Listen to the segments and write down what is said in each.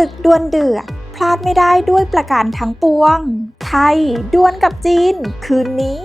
ศึกดวลเดือดพลาดไม่ได้ด้วยประการทั้งปวง ไทยดวลกับจีน คืนนี้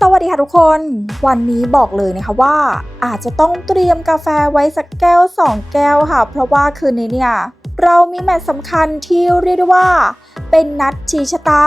สวัสดีค่ะทุกคน วันนี้บอกเลยนะคะว่า อาจจะต้องเตรียมกาแฟไว้สักแก้ว 2 แก้วค่ะ เพราะว่าคืนนี้เนี่ยเรามีแมตช์สำคัญที่เรียกได้ว่า เป็นนัดชีชะตา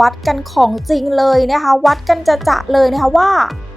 วัดกันของจริงเลยนะคะ วัดกันจะจะเลยนะคะว่า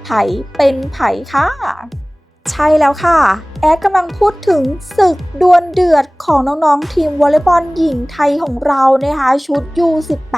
ไผเป็นไผค่ะ ใช่แล้วค่ะ แอดกำลังพูดถึงศึกดวลเดือดของน้องๆทีมวอลเลย์บอลหญิงไทยของเรานะคะชุด U18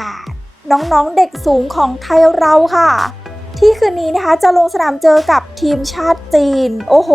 น้องๆเด็กสูงของไทยเราค่ะ ที่คืนนี้นะคะจะลงสนามเจอกับทีมชาติจีน โอ้โห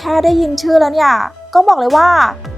แค่ได้ยินชื่อแล้วเนี่ย ก็บอกเลยว่า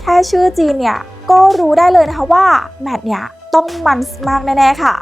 แค่ชื่อจีนเนี่ย ก็รู้ได้เลยนะคะว่า แมตช์เนี่ยต้องมันมากแน่ๆค่ะ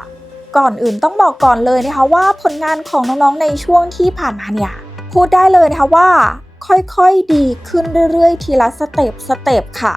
ก่อนอื่นต้องบอกก่อนเลยนะคะว่าผลงานของน้องๆในช่วงที่ผ่านมาเนี่ย พูดได้เลยนะคะว่า ค่อยๆ ดีขึ้นเรื่อยๆ ทีละสเต็ปสเต็ปค่ะ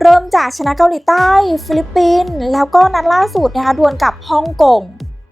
เริ่มจากชนะเกาหลีใต้ ฟิลิปปินส์แล้วก็นัดล่าสุดนะคะดวลกับฮ่องกง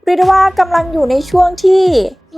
เรียกได้ว่ากำลังอยู่ในช่วงที่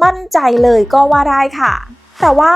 มั่นใจเลยก็ว่าได้ค่ะ แต่ว่า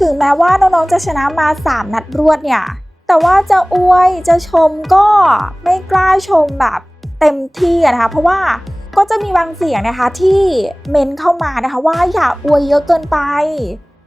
ถึงแม้ว่าน้องๆจะชนะมา 3 นัดรวดเนี่ย แต่ว่าจะอวยจะชมก็ไม่กล้าชมแบบเต็มที่นะคะ เพราะว่าก็จะมีบางเสียงนะคะที่เมนเข้ามานะคะว่าอย่าอวยเยอะเกินไป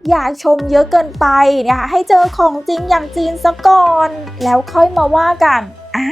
อย่าชมเยอะเกินไปนะคะให้เจอของจริงอย่างจีนซะก่อน แล้วค่อยมาว่ากันอ่า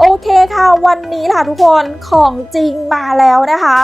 โอเคค่ะ วันนี้ค่ะทุกคนของจริงมาแล้วนะคะ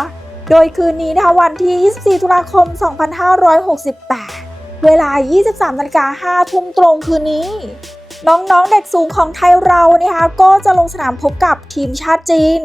โดยคืนนี้นะคะวันที่ 24 ตุลาคม 2568 เวลา 23นาฬิกา5ทุ่มตรงคืนนี้ น้องๆเด็กสูงของไทยเรานะคะก็จะลงสนามพบกับทีมชาติจีน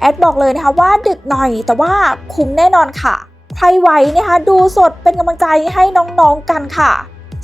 แอดบอกเลยนะคะว่าดึกหน่อยแต่ว่าคุ้มแน่นอนค่ะ ใครไหวนะคะดูสดเป็นกำลังใจให้น้องๆกันค่ะ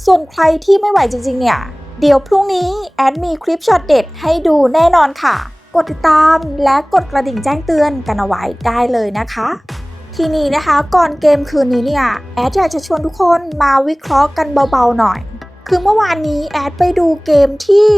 ส่วนใครที่ไม่ไหวจริงๆเนี่ย เดี๋ยวพรุ่งนี้แอดมีคลิปช็อตเด็ดให้ดูแน่นอนค่ะ กดติดตามและกดกระดิ่งแจ้งเตือนกันเอาไว้ได้เลยนะคะ ทีนี้นะคะก่อนเกมคืนนี้เนี่ยแอดอยากจะชวนทุกคนมาวิเคราะห์กันเบาๆหน่อย คือเมื่อวานนี้แอดไปดูเกมที่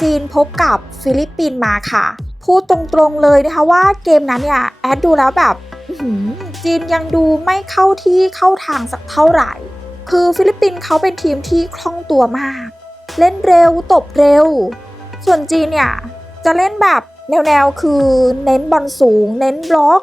จีนพบกับฟิลิปปินส์มาค่ะ พูดตรงๆเลยนะคะว่าเกมนั้นเนี่ยแอดดูแล้วแบบ จีนยังดูไม่เข้าที่เข้าทางสักเท่าไหร่ คือฟิลิปปินส์เขาเป็นทีมที่คล่องตัวมาก เล่นเร็วตบเร็ว ส่วนจีนเนี่ยจะเล่นแบบแนวๆคือเน้นบอลสูง เน้นบล็อก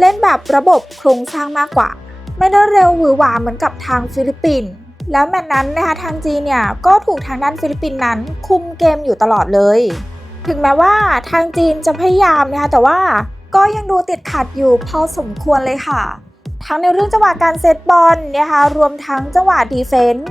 เล่นแบบระบบโครงสร้างมากกว่า ไม่ได้เร็วหวือหวาเหมือนกับทางฟิลิปปินส์แล้วแมตช์นั้นนะคะทางจีนเนี่ยก็ถูกทางด้านฟิลิปปินส์นั้นคุมเกมอยู่ตลอดเลย ถึงแม้ว่าทางจีนจะพยายามนะคะแต่ว่า ก็ยังดูติดขัดอยู่พอสมควรเลยค่ะ ทั้งในเรื่องจังหวะการเซตบอลนะคะรวมทั้งจังหวะดีเฟนต์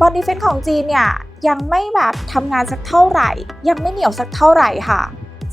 บอลดีเฟนต์ของจีนเนี่ยยังไม่แบบทำงานสักเท่าไหร่ ยังไม่เหนียวสักเท่าไหร่ค่ะ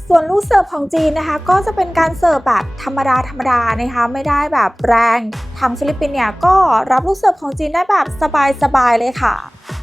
ส่วนลูกเสิร์ฟของจีนนะคะ ก็จะเป็นการเสิร์ฟแบบธรรมดาธรรมดานะคะ ไม่ได้แบบแรงทางฟิลิปปินส์เนี่ยก็รับลูกเสิร์ฟของจีนได้แบบสบายๆเลยค่ะ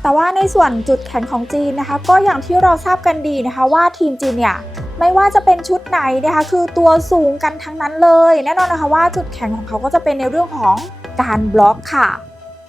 แต่ว่าในส่วนจุดแข็งของจีนนะคะ ก็อย่างที่เราทราบกันดีนะคะว่าทีมจีนเนี่ย ไม่ว่าจะเป็นชุดไหนนะคะคือตัวสูงกันทั้งนั้นเลย แน่นอนนะคะว่าจุดแข็งของเขาก็จะเป็นในเรื่องของการบล็อกค่ะ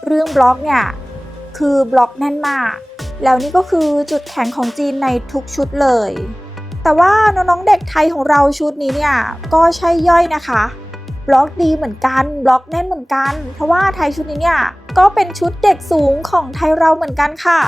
เรื่องบล็อกเนี่ยคือบล็อกแน่นมาก แล้วนี่ก็คือจุดแข็งของจีนในทุกชุดเลย แต่ว่าน้องๆเด็กไทยของเราชุดนี้เนี่ยก็ใช่ย่อยนะคะ บล็อกดีเหมือนกัน บล็อกแน่นเหมือนกัน เพราะว่าไทยชุดนี้เนี่ยก็เป็นชุดเด็กสูงของไทยเราเหมือนกันค่ะ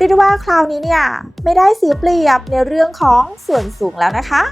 เรียกได้ว่าคราวนี้เนี่ยไม่ได้เสียเปรียบในเรื่องของส่วนสูงแล้วนะคะ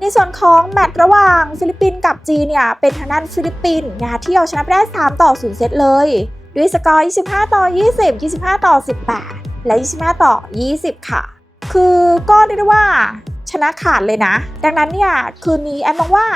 ในส่วนของแมตช์ระหว่างฟิลิปปินส์กับจีนเนี่ยเป็นทางด้านฟิลิปปินส์นะคะที่เอาชนะไปได้ 3 ต่อ 0 เซตเลย ด้วยสกอร์ 25 ต่อ 20 25 ต่อ 18 และ 25 ต่อ 20 ค่ะ คือก็เรียกได้ว่าชนะขาดเลยนะ ดังนั้นเนี่ยคืนนี้แอนมองว่า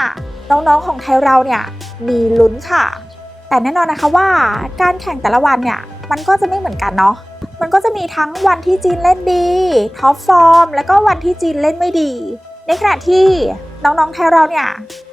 น้องๆของไทยเราเนี่ยมีลุ้นค่ะ แต่แน่นอนนะคะว่าการแข่งแต่ละวันเนี่ย มันก็จะไม่เหมือนกันเนาะมันก็จะมีทั้งวันที่จีนเล่นดีท็อปฟอร์มแล้วก็วันที่จีนเล่นไม่ดี ในขณะที่น้องๆไทยเราเนี่ย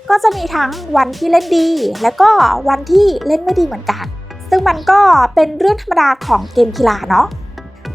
ก็จะมีทั้งวันที่เล่นดี แล้วก็วันที่เล่นไม่ดีเหมือนกัน ซึ่งมันก็เป็นเรื่องธรรมดาของเกมกีฬาเนาะ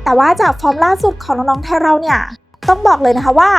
แต่ว่าจากฟอร์มล่าสุดของน้องๆไทยเราเนี่ยต้องบอกเลยนะคะว่า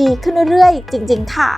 ดีขึ้นเรื่อยๆ จริง ๆ ค่ะ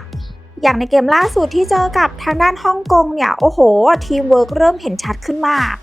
อย่างในเกมล่าสุดที่เจอกับทางด้านฮ่องกงเนี่ยโอ้โห ทีมเวิร์กเริ่มเห็นชัดขึ้นมาก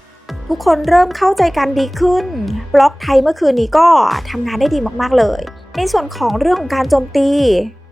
ทุกคนเริ่มเข้าใจกันดีขึ้น บล็อกไทยเมื่อคืนนี้ก็ทำงานได้ดีมากๆเลย ในส่วนของเรื่องของการโจมตี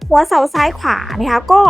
หัวเสาซ้ายขวานะคะก็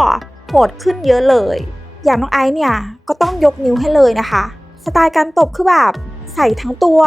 โหดขึ้นเยอะเลย อย่างน้องไอซ์เนี่ยก็ต้องยกนิ้วให้เลยนะคะ สไตล์การตบคือแบบใส่ทั้งตัว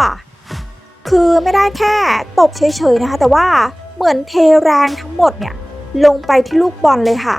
คือไม่ได้แค่ตบเฉยๆนะคะ แต่ว่าเหมือนเทแรงทั้งหมดเนี่ยลงไปที่ลูกบอลเลยค่ะ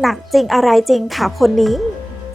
หนักจริงอะไรจริงค่ะคนนี้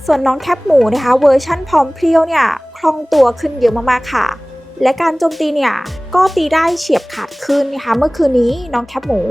ส่วนน้องแคปหมูนะคะเวอร์ชั่นพร้อมเพรียวเนี่ย คล่องตัวขึ้นเยอะมากๆค่ะ และการโจมตีเนี่ย ก็ตีได้เฉียบขาดขึ้นนะคะเมื่อคืนนี้น้องแคปหมู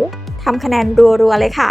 ทำคะแนนรัวๆเลยค่ะ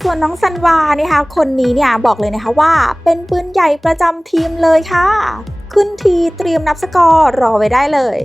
ส่วนน้องซันวานะคะคนนี้เนี่ยบอกเลยนะคะว่า เป็นปืนใหญ่ประจำทีมเลยค่ะ ขึ้นทีเตรียมนับสกอร์รอไว้ได้เลย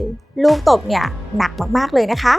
ลูกตบเนี่ยหนักมากๆเลยนะคะ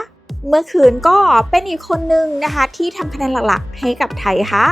เมื่อคืนก็เป็นอีกคนนึงนะคะ ที่ทำคะแนนหลักๆ ให้กับไทยค่ะ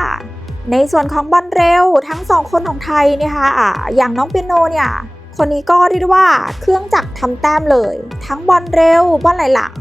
ในส่วนของบอลเร็วทั้งสองคนของไทยนะคะอ่าอย่างน้องเปียโนเนี่ย คนนี้ก็เรียกว่าเครื่องจักรทำแต้มเลย ทั้งบอลเร็วบอลไหลหลัง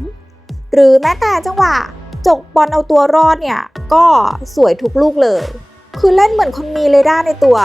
หรือแม้แต่จังหวะจกบอลเอาตัวรอดเนี่ยก็สวยทุกลูกเลย คือเล่นเหมือนคนมีเรดาร์ในตัว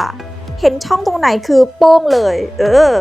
เห็นช่องตรงไหนคือโป้งเลย เออ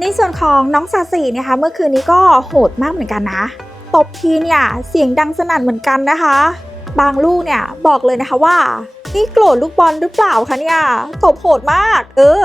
ในส่วนของน้องซาสีนะคะ เมื่อคืนนี้ก็โหดมากเหมือนกันนะ ตบทีเนี่ยเสียงดังสนั่นเหมือนกันนะคะ บางลูกเนี่ยบอกเลยนะคะว่า นี่โกรธลูกบอลหรือเปล่าคะเนี่ยตบโหดมาก เออ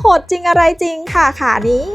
โหดจริงอะไรจริงค่ะขานี้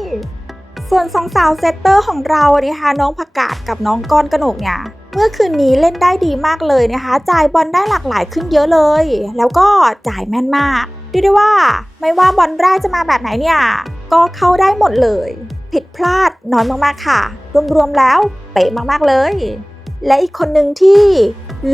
ส่วนสองสาวเซตเตอร์ของเรานะคะน้องผักกาดกับน้องก้อนกระหนกเนี่ยเมื่อคืนนี้เล่นได้ดีมากเลยนะคะ จ่ายบอลได้หลากหลายขึ้นเยอะเลย แล้วก็จ่ายแม่นมากเรียกได้ว่าไม่ว่าบอลแรกจะมาแบบไหนเนี่ย ก็เข้าได้หมดเลย ผิดพลาดน้อยมากๆค่ะ รวมๆแล้วเป๊ะมากๆเลย และอีกคนหนึ่งที่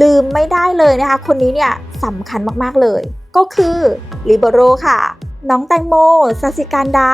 ลืมไม่ได้เลยนะคะ คนนี้เนี่ยสำคัญมากๆเลย ก็คือลิเบโรค่ะ น้องแตงโมสสิการดา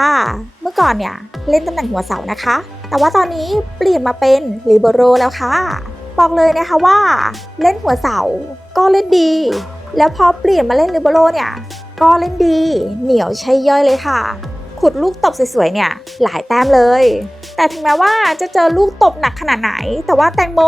เมื่อก่อนเนี่ยเล่นตำแหน่งหัวเสานะคะ แต่ว่าตอนนี้เปลี่ยนมาเป็นลิเบโรแล้วค่ะ บอกเลยนะคะว่า เล่นหัวเสาก็เล่นดี แล้วพอเปลี่ยนมาเล่นลิเบโรเนี่ยก็เล่นดี เหนียวใช่ย่อยเลยค่ะ ขุดลูกตบสวยๆเนี่ยหลายแต้มเลย แต่ถึงแม้ว่าจะเจอลูกตบหนักขนาดไหน แต่ว่าแตงโม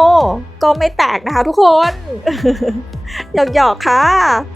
ก็ไม่แตกนะคะทุกคน หยอกๆค่ะ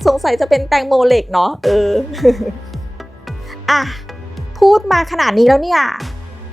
สงสัยจะเป็นแตงโมเหล็กเนาะเอออะพูดมาขนาดนี้แล้วเนี่ย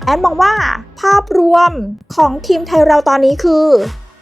แอนมองว่าภาพรวมของทีมไทยเราตอนนี้คือ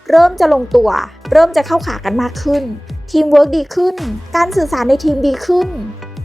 เริ่มจะลงตัว เริ่มจะเข้าขากันมากขึ้น ทีมเวิร์กดีขึ้น การสื่อสารในทีมดีขึ้น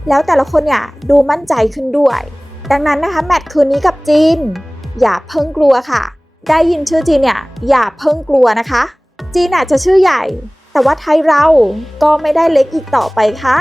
แล้วแต่ละคนเนี่ยดูมั่นใจขึ้นด้วย ดังนั้นนะคะแมตช์คืนนี้กับจีน อย่าเพิ่งกลัวค่ะ ได้ยินชื่อจีนเนี่ยอย่าเพิ่งกลัวนะคะ จีนอาจจะชื่อใหญ่ แต่ว่าไทยเราก็ไม่ได้เล็กอีกต่อไปค่ะ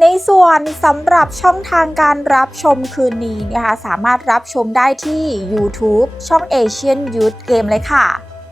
ในส่วนสำหรับช่องทางการรับชมคืนนี้นะคะสามารถรับชมได้ที่ YouTube ช่อง Asian Youth Game เลยค่ะ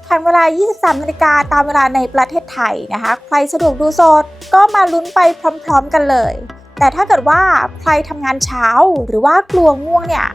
ทางเวลา 23นาฬิกาตามเวลาในประเทศไทยนะคะ ใครสะดวกดูสดก็มาลุ้นไปพร้อมๆกันเลย แต่ถ้าเกิดว่าใครทำงานเช้าหรือว่ากลัวง่วงเนี่ย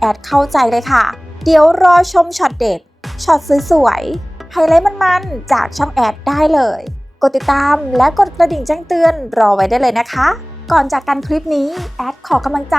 แอดเข้าใจเลยค่ะ เดี๋ยวรอชมช็อตเด็ด ช็อตสวยๆ ไฮไลท์มันๆ จากช่องแอดได้เลย กดติดตามและกดกระดิ่งแจ้งเตือนรอไว้ได้เลยนะคะ ก่อนจากกันคลิปนี้ แอดขอกำลังใจ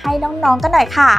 ให้น้องๆ กันหน่อยค่ะ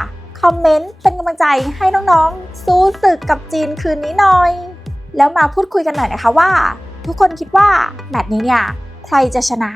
คอมเมนต์เป็นกำลังใจให้น้องๆ สู้ศึกกับจีนคืนนี้หน่อย แล้วมาพูดคุยกันหน่อยนะคะว่า ทุกคนคิดว่าแมตช์นี้เนี่ยใครจะชนะ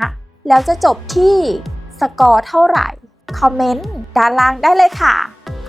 แล้วจะจบที่สกอร์เท่าไหร่ คอมเมนต์ด้านล่างได้เลยค่ะ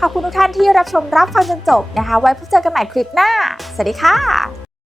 ขอบคุณทุกท่านที่รับชมรับฟังจนจบนะคะ ไว้พบเจอกันใหม่คลิปหน้า สวัสดีค่ะ